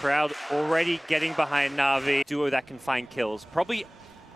crowd already getting behind Na'Vi. Duo that can find kills. Probably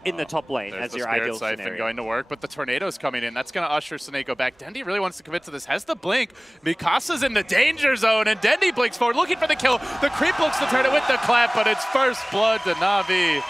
in the oh, top lane There's as the your ideal Siphon scenario. going to work, but the Tornado's coming in. That's going to usher Sonneiko back. Dendi really wants to commit to this. Has the blink. Mikasa's in the danger zone, and Dendi blinks forward, looking for the kill. The creep looks to turn it with the clap, but it's first blood to Navi.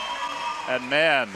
And man,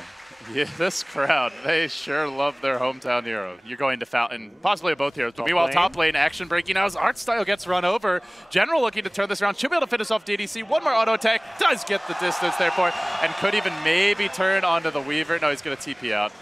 yeah, this crowd, they sure love their hometown hero. You're going to Fountain, possibly both heroes. But Top meanwhile, lane. top lane action breaking out as Artstyle gets run over. General looking to turn this around. Should be able to finish off DDC. One more auto attack. Does get the distance there for it. And could even maybe turn onto the Weaver. No, he's going to TP out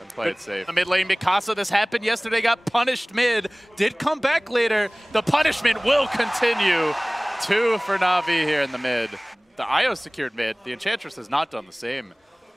and play it safe. The mid lane, Mikasa, this happened yesterday, got punished mid. Did come back later. The punishment will continue. Two for Navi here in the mid. The Io secured mid. The Enchantress has not done the same.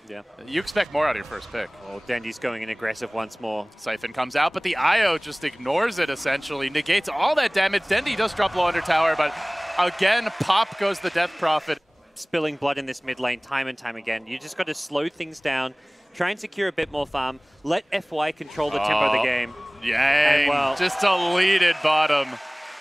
Yeah. You expect more out of your first pick. Well, Dendi's going in aggressive once more. Siphon comes out, but the Io just ignores it essentially, negates all that damage. Dendi does drop low under tower, but again, pop goes the Death Prophet. Spilling blood in this mid lane time and time again. You just got to slow things down, try and secure a bit more farm, let FY control the tempo of the Oh. game. Yang, well- just deleted bottom.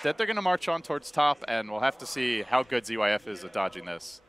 That they're going to march on towards top, and we'll have to see how good ZYF is at dodging this.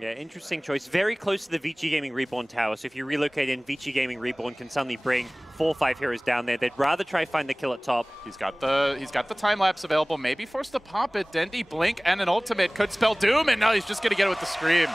Yeah, interesting choice. Very close to the Vici Gaming Reborn tower. So if you relocate in, Vici Gaming Reborn can suddenly bring four or five heroes down there. They'd rather try find the kill at top. He's got the he's got the time lapse available. Maybe forced to pop it. Dendi blink and an ultimate could spell doom, and now he's just going to get it with the scream.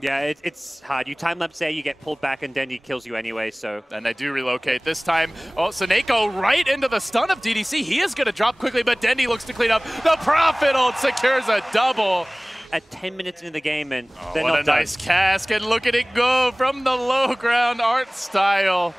Yeah, it, it's hard. You time lapse there, you get pulled back, and Dendi kills you anyway. So And they do relocate this time. Oh, Sonneiko right into the stun of DDC. He is going to drop quickly, but Dendi looks to clean up. The Prophet ult secures a double. At 10 minutes into the game, and Oh, they're what not a done. nice cask, and look at it go from the low ground Artstyle.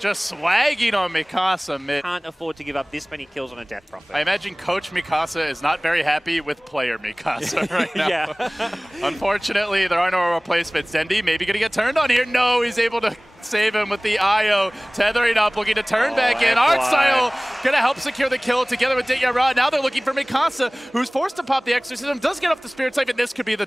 Just swagging on Mikasa mid. Can't afford to give up this many kills on a Death Prophet. I imagine Coach Mikasa is not very happy with player Mikasa right now. yeah. Unfortunately, there are no replacements. Dendi maybe going to get turned on here. No, he's able to save him with the IO. Tethering up, looking to turn Oh, back in. Artstyle going to help secure the kill together with Ditya Ra. Now they're looking for Mikasa, who's forced to pop the Exorcism. Does get off the Spirit Siphon. This could be the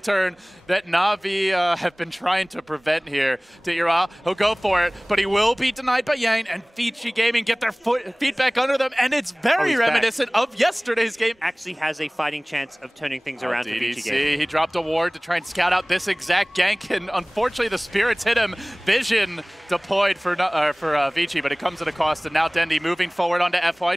turn that Navi uh, have been trying to prevent here. Ditya Ra, he'll go for it, but he will be denied by Yang and Vici Gaming get their foot, feet back under them. And it's very back. reminiscent of yesterday's game. Actually has a fighting chance of turning things around for Vici DDC, Gaming. he dropped a ward to try and scout out this exact gank, and unfortunately the spirits hit him. Vision deployed for uh, for uh, Vici, but it comes at a cost. And now Dendi moving forward onto FY,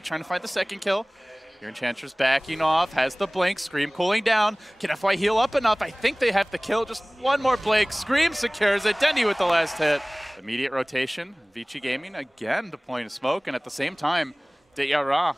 trying to find the second kill. Your Enchantress backing off, has the blink, Scream cooling down. Can FY heal up enough? I think they have the kill. Just one more blink. Scream secures it. Dendi with the last hit. Immediate rotation. Vici Gaming again deploying smoke, and at the same time, Ditya Ra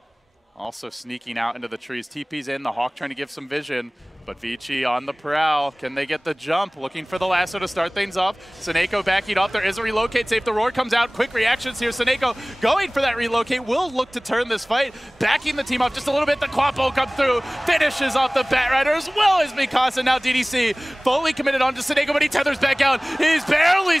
also sneaking out into the trees. TP's in, the Hawk trying to give some vision. But Vici on the prowl. Can they get the jump? Looking for the lasso to start things off. Sonneiko backing off. There is a relocate safe. The roar comes out. Quick reactions here. Sonneiko going for that relocate. Will look to turn this fight. Backing the team off just a little bit. The Quapo come through. Finishes off the Batrider as well as Mikasa. Now DDC fully committed onto Sonneiko, but he tethers back out. He's barely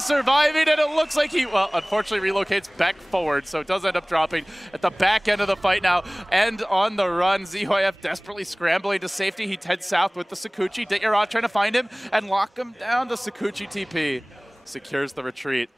surviving, and it looks like he, well, unfortunately relocates back forward, so it does end up dropping at the back end of the fight now. And on the run, ZYF desperately scrambling to safety. He heads south with the Sakuchi. Ditya Ra trying to find him and lock him down to Sakuchi TP. Secures the retreat.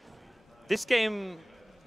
This game,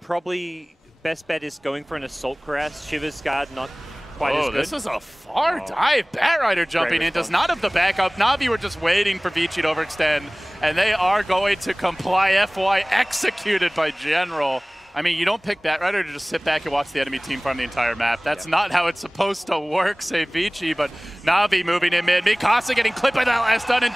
probably best bet is going for an Assault Cuirass. Shiver's Guard not quite oh, as Oh, good. this is a far oh. dive. Batrider jumping in, does not have the backup. Navi were just waiting for Vici to overextend, and they are going to comply. FY executed by General. I mean, you don't pick Batrider to just sit back and watch the enemy team farm the entire map. That's not how it's supposed to work, say Vici, but Navi moving in mid. Mikasa getting clipped by that last stun, in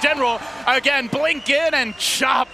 General, again, blink in and chop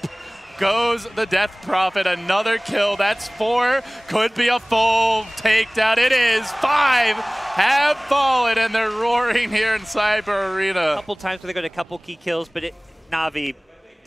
goes the Death Prophet. Another kill. That's four. Could be a full takedown. It is. Five have fallen, and they're roaring here in Cyber Arena. A couple times where they got a couple key kills, but it, Navi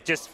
just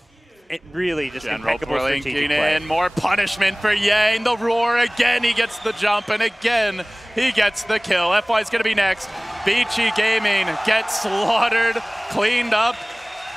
really just General impeccable strategic blinking play. in. More punishment for Yang. The roar again. He gets the jump, and again he gets the kill. FY is going to be next. Vici Gaming gets slaughtered, cleaned up,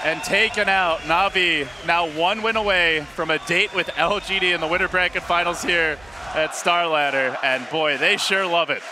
and taken out. Navi now one win away from a date with LGD in the winter bracket finals here at Star Ladder, and boy, they sure love it.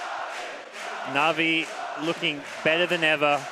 Navi looking better than ever.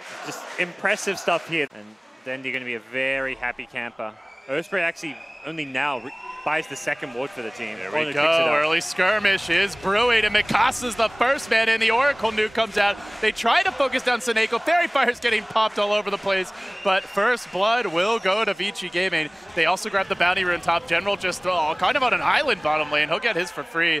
Just impressive stuff here. And then you're going to be a very happy camper. Osprey actually only now buys the second ward for the team. There we no, picks it go. Early skirmish is brewing, and Mikasa's the first man in. The Oracle nuke comes out. They try to focus down Sonneiko. Faerie Fire's getting popped all over the place, but first blood will go to Vici Gaming. They also grab the bounty rune top. General just oh, kind of on an island bottom lane. He'll get his for free.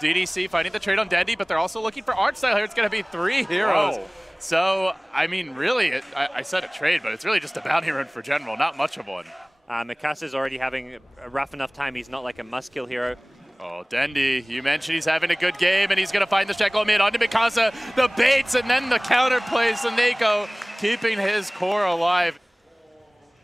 DDC finding the trade on Dendi, but they're also looking for Artstyle here. It's going to be three heroes. Whoa. So, I mean, really, it, I, I said a trade, but it's really just a bounty rune for General, not much of one. Uh, Mikasa's already having a rough enough time. He's not like a must-kill hero. Oh, Dendi, you mentioned he's having a good game, and he's going to find the shackle mid onto Mikasa, the baits, and then the counter plays Sonneiko, keeping his core alive.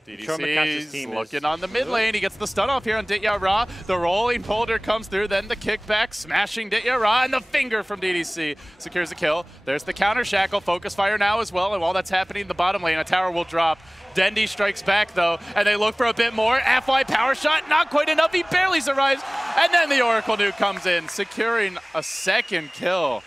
DDC's is- looking on the mid lane. He gets the stun off here on Ditya Ra. The rolling boulder comes through, then the kickback, smashing Ditya Ra, and the finger from DDC secures the kill. There's the counter shackle. Focus fire now as well, and while that's happening in the bottom lane, a tower will drop. Dendi strikes back though, and they look for a bit more. FY power shot, not quite enough. He barely survives, and then the Oracle nuke comes in, securing a second kill.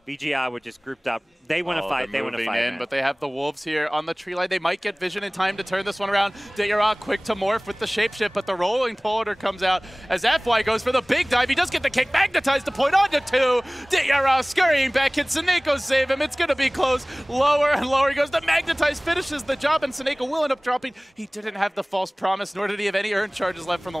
VGR were just grouped up. They want to Oh, fight. They want to fight. in, man. but they have the wolves here on the tree line. They might get vision in time to turn this one around. Ditya Ra quick to morph with the shapeshift, but the rolling pull comes out as FY goes for the big dive. He does get the kick, magnetized to point on to two. Ditya Ra scurrying back, can Sonneiko save him? It's going to be close. Lower and lower he goes. The magnetize finishes the job, and Sonneiko will end up dropping. He didn't have the false promise, nor did he have any earned charges left from the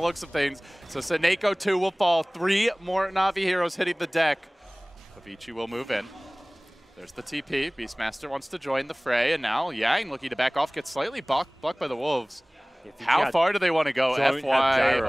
looks of things. So Sonneiko 2 will fall. Three more Navi heroes hitting the deck. Avicii will move in. There's the TP. Beastmaster wants to join the fray, and now Yang looking to back off, gets slightly blocked, blocked by the Wolves. How far do they want to go? FY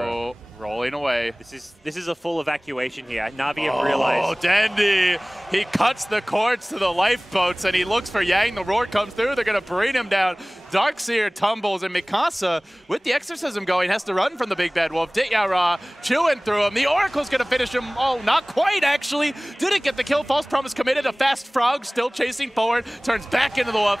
rolling away. This is this is a full evacuation here. Navi have oh, realized. Oh, Dendi! He cuts the cords to the lifeboats and he looks for Yang. The roar comes through. They're going to bring him down. Darkseer tumbles and Mikasa, with the exorcism going, has to run from the big bad wolf. Ditya Ra chewing through him. The Oracle's going to finish him. Oh, not quite actually. Didn't get the kill. False promise committed. A fast frog still chasing forward. Turns back into the wolf.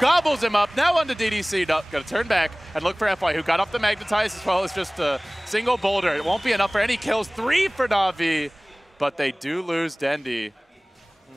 Gobbles him up. Now onto DDC. No, going to turn back and look for FY, who got off the magnetize as well as just a single boulder. It won't be enough for any kills. Three for Navi, but they do lose Dendi.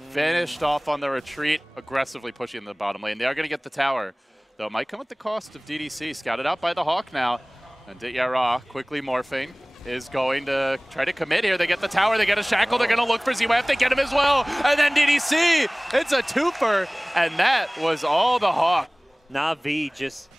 Finished off on the retreat, aggressively pushing the bottom lane. They are going to get the tower, though it might come at the cost of DDC. Scouted out by the Hawk now. And Ditya Ra, quickly morphing, is going to try to commit here. They get the tower, they get a shackle, they're going to look for ZYF, they get him as well. And then DDC, it's a twofer, and that was all the Hawk. Navi just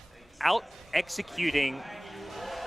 out executing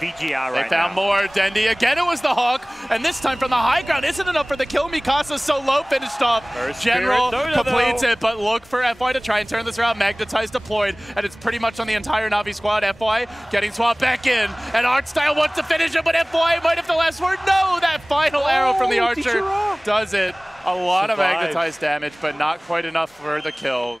VGR They right found now. more. Dendi again. It was the Hawk, and this time from the high ground isn't enough for the kill. Mikasa so low, finished off. First General Spirit completes it, but look for FY to try and turn this around. Magnetize deployed, and it's pretty much on the entire Navi squad. FY getting swapped back in, and Artstyle wants to finish it, but FY might have the last word. No, that final oh, arrow from the Oh, Archer does it. A lot of magnetized damage, but not quite enough for the kill.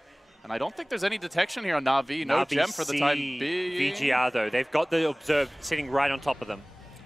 And I don't think there's any detection here on Navi. No Navi gem for the time being. VGR though, they've got the observe sitting right on top of them.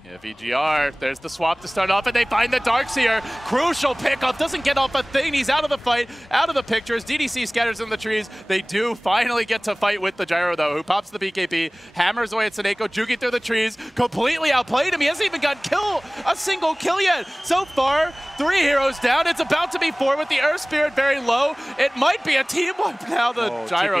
Yeah, VGR, there's the swap to start off, and they find the Darkseer. Crucial pickup, doesn't get off a thing. He's out of the fight, out of the pictures. DDC scatters in the trees. They do finally get to fight with the Gyro, though, who pops the BKB, hammers away at Sonneiko, Jugi through the trees, completely outplayed him. He hasn't even got kill, a single kill yet. So far, three heroes down. It's about to be four with the Earth Spirit very low. It might be a team wipe now. The Oh, Gyro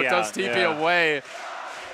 TP does TP yeah. away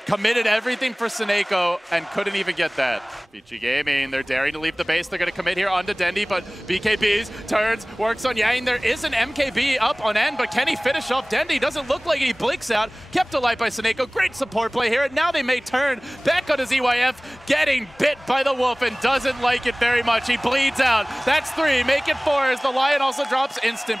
committed everything for Sonneiko and couldn't even get that. VG Gaming, they're daring to leave the base. They're going to commit here onto Dendi, but BKBs turns, works on Yang. There is an MKB up on end, but can he finish off Dendi? Doesn't look like he blinks out. Kept alive by Sonneiko. Great support play here. And now they may turn back onto ZYF, getting bit by the wolf and doesn't like it very much. He bleeds out. That's three. Make it four as the Lion also drops instant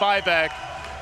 buyback.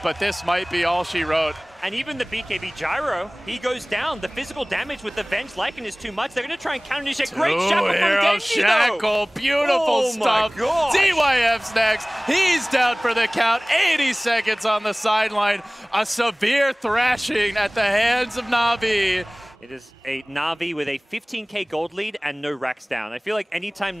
But this might be all she wrote. And even the BKB Gyro, he goes down. The physical damage with the Venge Lycan is too much. They're going to try and counter this. Great Ooh, shackle from Genji, though. shackle, beautiful Oh stuff. ZYF's next. He's down for the count. 80 seconds on the sideline. A severe thrashing at the hands of Navi. It is a Navi with a 15k gold lead and no racks down. I feel like anytime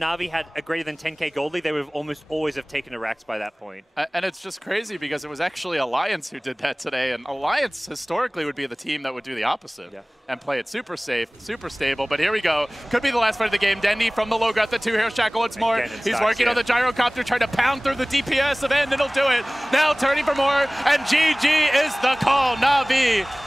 Navi had a greater than 10k gold lead, they would have almost always have taken a racks by that point. And it's just crazy because it was actually Alliance who did that today. And Alliance historically would be the team that would do the opposite Yeah. and play it super safe, super stable. But here we go. Could be the last fight of the game. Dendi from the low got the two-hair shackle once more. He's starts, working on the gyrocopter, trying to pound through the DPS of End, and he'll do it. Now turning for more, and GG is the call. Navi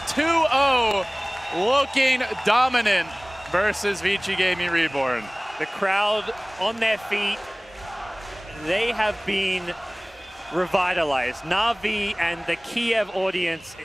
2-0, looking dominant versus Vici Gaming Reborn. The crowd on their feet. They have been revitalized. Na'Vi and the Kiev audience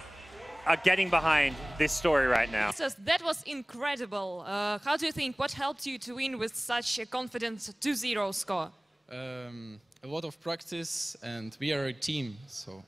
are getting behind this story right now. So that was incredible. Uh, how do you think? What helped you to win with such a confident 2-0 score? Um, a lot of practice, and we are a team, so.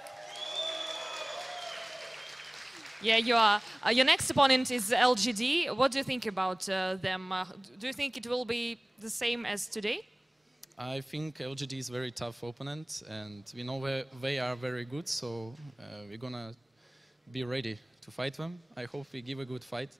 Yeah, you are. Uh, your next opponent is LGD. What do you think about uh, them? Uh, do you think it will be the same as today? I think LGD is a very tough opponent, and we know they are very good, so uh, we're gonna be ready to fight them. I hope we give a good fight.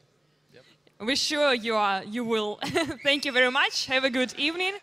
We're sure you are. You will. Thank you very much. Have a good evening.